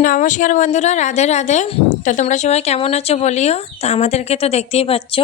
নমস্কার বন্ধুরা, রাধে রাধে। তো তোমরা সবাই কেমন আছো বলিও? তো আমাদেরকে তো দেখতেই পাচ্ছ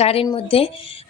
গাড়ির মধ্যে।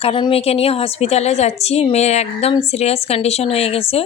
কারণ মেয়েকে নিয়ে হসপিটালে যাচ্ছি। মেয়ের একদম সিরিয়াস কন্ডিশন হয়ে গেছে।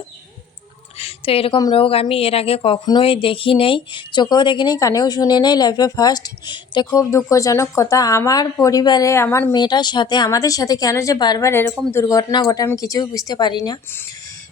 তো এরকম রোগ আমি এর আগে কখনোই দেখি নেই। চোখেও দেখিনি, কানেও শুনে নেই লাইফে ফার্স্ট তো খুব দুঃখজনক কথা। আমার পরিবারে, আমার মেয়েটার সাথে, আমাদের সাথে কেন যে বারবার এরকম দুর্ঘটনা ঘটে আমি কিছুই বুঝতে পারি না।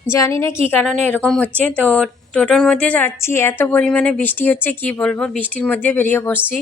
জানি না কী কারণে এরকম হচ্ছে। তো টোটোর মধ্যে যাচ্ছি, এত পরিমাণে বৃষ্টি হচ্ছে, কি বলব? বৃষ্টির মধ্যে বেরিয়ে পড়ছি।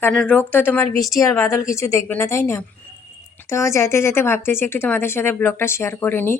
কারণ রোগ তো তোমার বৃষ্টি আর বাদল কিছু দেখবে না, তাই না? তো যাইতে যেতে ভাবতেছি একটু তোমাদের সাথে ব্লগটা শেয়ার করে নিই।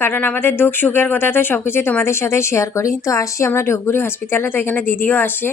কারণ আমাদের দুঃখ সুখের কথা তো সব কিছু তোমাদের সাথে শেয়ার করি। তো আসি আমরা ধূপগুড়ি হসপিটালে তো এখানে দিদিও আসে।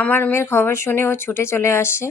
আমার মেয়ের খবর শুনে ও ছুটে চলে আসে।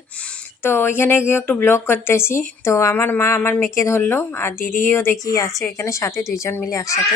তো ওইখানে গিয়ে একটু ব্লগ করতেছি। তো আমার মা আমার মেয়েকে ধরলো, আর দিদিও দেখি আছে, এখানে সাথে দুইজন মিলে একসাথে।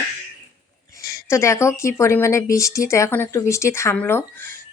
তো দেখো কি পরিমাণে বৃষ্টি। তো এখন একটু বৃষ্টি থামলো।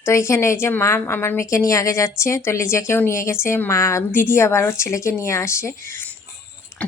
তো এখানে এই যে মা আমার মেয়েকে নিয়ে আগে যাচ্ছে। তো লিজাকেও নিয়ে গেছে। মা, দিদি আবার ওর ছেলেকে নিয়ে আসে।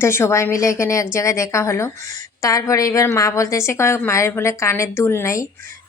তো সবাই মিলে এখানে এক জায়গায় দেখা হলো। তারপরে এবার মা বলতেছে কয়েক মায়ের বলে কানের দুল নাই।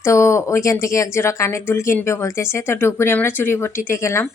তো ওইখান থেকে একজোড়া কানের দুল কিনবে বলতেছে। তো ডুপুরে আমরা চুরিপট্টিতে গেলাম।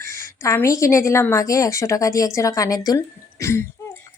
তো আমিই কিনে দিলাম মাকে একশো টাকা দিয়ে একজোড়া কানের দুল।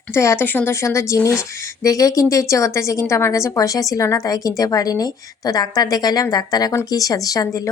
তো এত সুন্দর সুন্দর জিনিস দেখেই কিনতে ইচ্ছে করতেছে, কিন্তু আমার কাছে পয়সা ছিল না, তাই কিনতে পারিনি। তো ডাক্তার দেখাইলাম, ডাক্তার এখন কি সাজেশান দিল?